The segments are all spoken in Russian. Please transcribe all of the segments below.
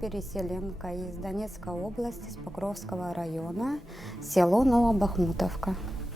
переселенка из Донецкой области, с Покровского района, село Новобахмутовка.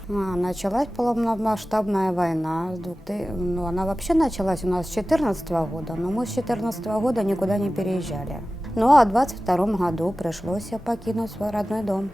А, Началась полномасштабная война. Ну, она вообще началась у нас с 2014 года, но мы с 2014 года никуда не переезжали. Ну а в 22 году пришлось покинуть свой родной дом.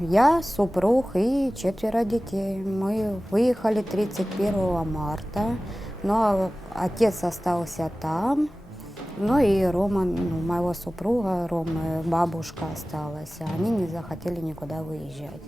Я, супруг и четверо детей. Мы выехали 31 марта, но отец остался там. Ну и Рома, ну, моего супруга, Ромы, бабушка осталась. а Они не захотели никуда выезжать.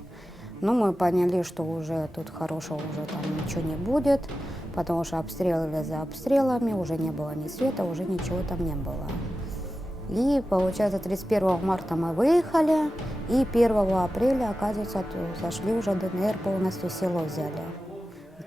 Ну, мы поняли, что уже тут хорошего уже там ничего не будет, потому что обстреливали за обстрелами, уже не было ни света, уже ничего там не было. И, получается, 31 марта мы выехали, и 1 апреля, оказывается, зашли уже ДНР, полностью село взяли.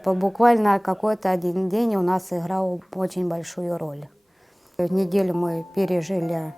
Буквально какой-то один день у нас играл очень большую роль. Неделю мы пережили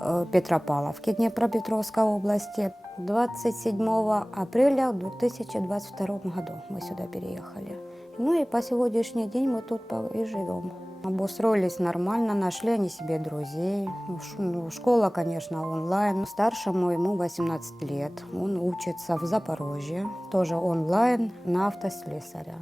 э, в Петропавловке Днепропетровской области. 27 апреля в 2022 году мы сюда переехали. Ну и по сегодняшний день мы тут и живем. Обустроились нормально, нашли они себе друзей. Ну, ну, Школа, конечно, онлайн. Старшему ему 18 лет. Он учится в Запорожье, тоже онлайн на автослесаря.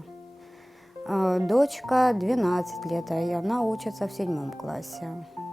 Э, Дочка 12 лет, и она учится в седьмом классе.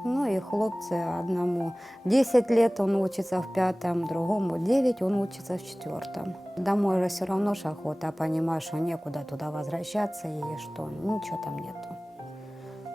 Ну и хлопцы одному 10 лет, он учится в пятом, другому 9, он учится в четвертом. Домой же все равно ж охота, понимаешь, что некуда туда возвращаться и что ничего там нету.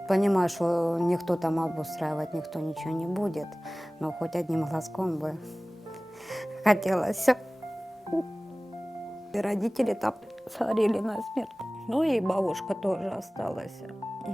Понимаю, что никто там обустраивать, никто ничего не будет, но хоть одним глазком бы хотелось. И родители там сгорели на смерть. Ну и бабушка тоже осталась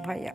моя.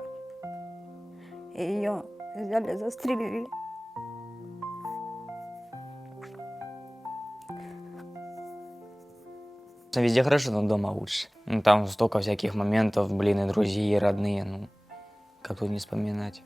Ее взяли, застрелили. Везде хорошо, но дома лучше. Ну, там столько всяких моментов, блин, и друзья, и родные, ну, как тут не вспоминать.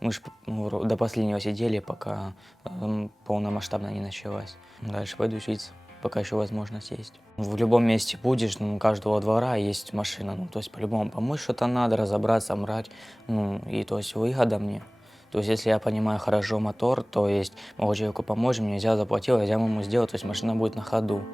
Мы же до последнего сидели, пока эм, полномасштабно не началась. Дальше пойду учиться, пока еще возможность есть. В любом месте будешь, ну, у каждого двора есть машина, ну, то есть по-любому помочь что-то надо, разобраться, брать, ну, и то есть выгода мне. То есть, если я понимаю хорошо мотор, то есть могу человеку помочь, мне взял, заплатил, я взял ему сделать, то есть машина будет на ходу.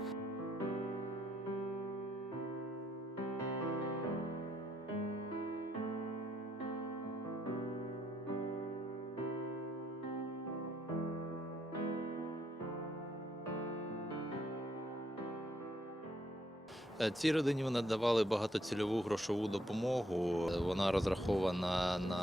Цій родині вони надавали багатоцільову грошову допомогу. Е, Вона розрахована на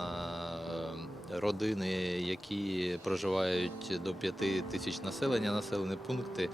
е, родини, які проживають до 5 тисяч населення, населені пункти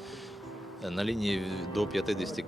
е, на лінії до 50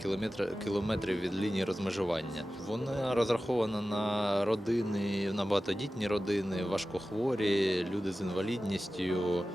кілометрів від лінії розмежування. Вона розрахована на родини, на багатодітні родини, важкохворі, люди з інвалідністю.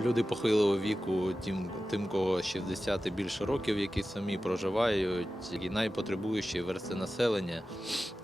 Люди похилого віку, тим, тим, кого 60 і більше років, які самі проживають, і найпотребуючі версти населення,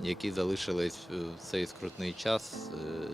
які залишились в цей скрутний час е,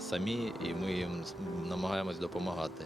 самі, і ми їм намагаємось допомагати.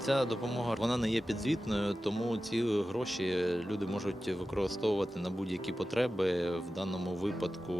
Ця допомога вона не є підзвітною, тому ці гроші люди можуть використовувати на будь-які потреби. В даному випадку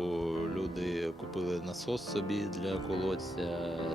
люди купили насос собі для колодця,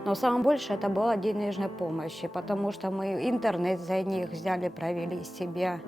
Но самое больше это была денежная помощь, потому что мы интернет за них взяли, провели себе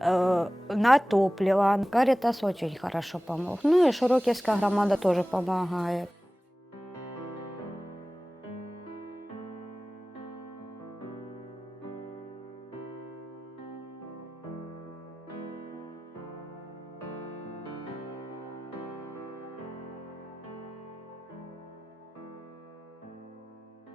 э, на топливо. Каритас очень хорошо помог. Ну и Широкинская громада тоже помогает.